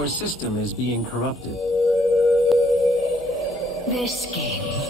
Our system is being corrupted. This game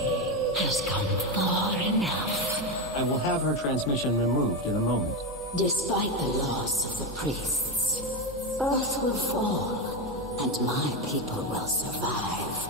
has come far enough. I will have her transmission removed in a moment. Despite the loss of the priests, Earth will fall, and my people will survive.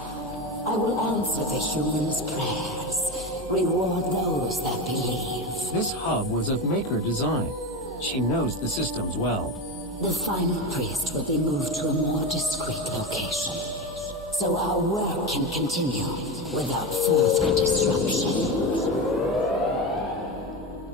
I will answer the humans' prayers, reward those that believe. This hub was of Maykr design. She knows the systems well. The final priest will be moved to a more discreet location, so our work can continue without further disruption.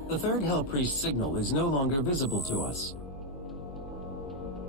The third Hell Priest signal is no longer visible to us.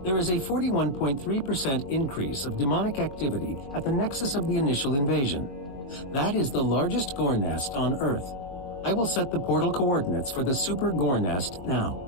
There is a 41.3% increase of demonic activity at the nexus of the initial invasion. That is the largest gore nest on Earth. I will set the portal coordinates for the super gore nest now.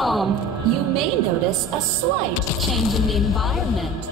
Calm. You may notice a slight change in the environment.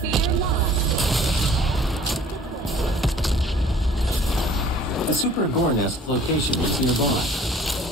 Fear not. The Super Gore Nest location is nearby.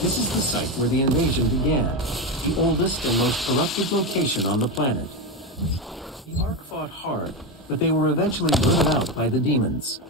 This is the site where the invasion began, the oldest and most corrupted location on the planet. The ARC fought hard, but they were eventually rooted out by the demons.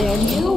Their new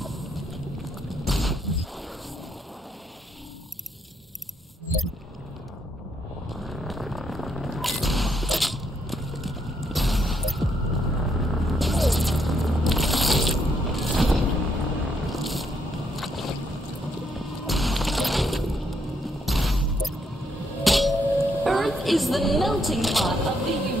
the melting pot of the universe.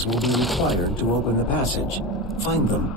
Keys will be required to open the passage. Find them.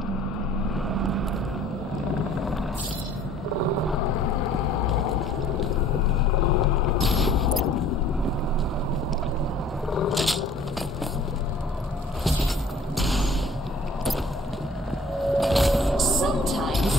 Sometimes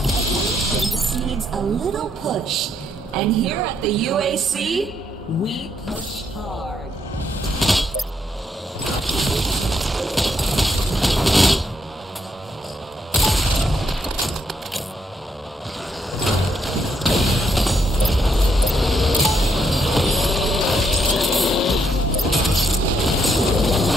needs a little push. And here at the UAC, we push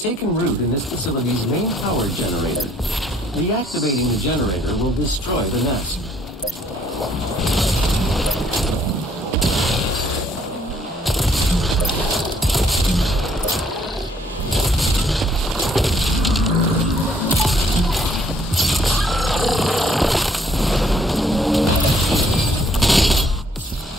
taken root in this facility's main power generator. Deactivating the generator will destroy the nest.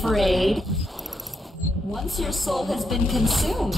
Afraid. Once your soul has been consumed,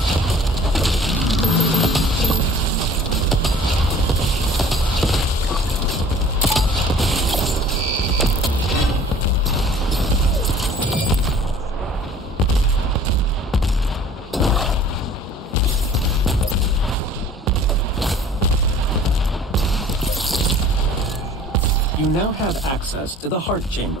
to the heart chamber.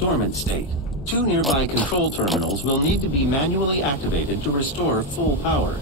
Dormant state. Two nearby control terminals will need to be manually activated to restore full power.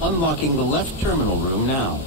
Unlocking the left terminal room now.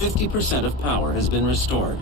Fifty percent of power has been restored.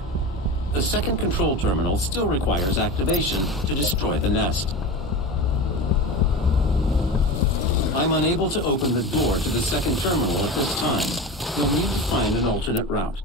The second control terminal still requires activation to destroy the nest. I'm unable to open the door to the second terminal at this time. You'll need to find an alternate route.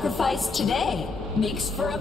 Sacrifice today makes for a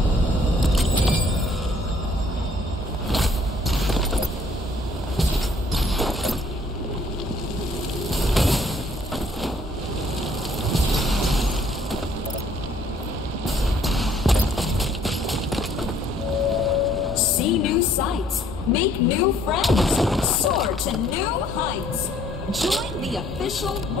说。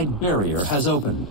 Fortified barrier has opened.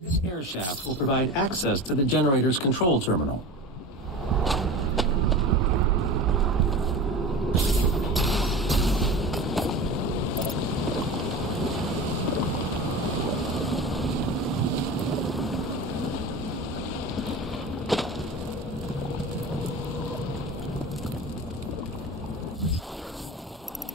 This air shaft will provide access to the generator's control terminal.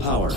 power.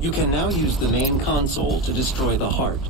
You can now use the main console to destroy the heart.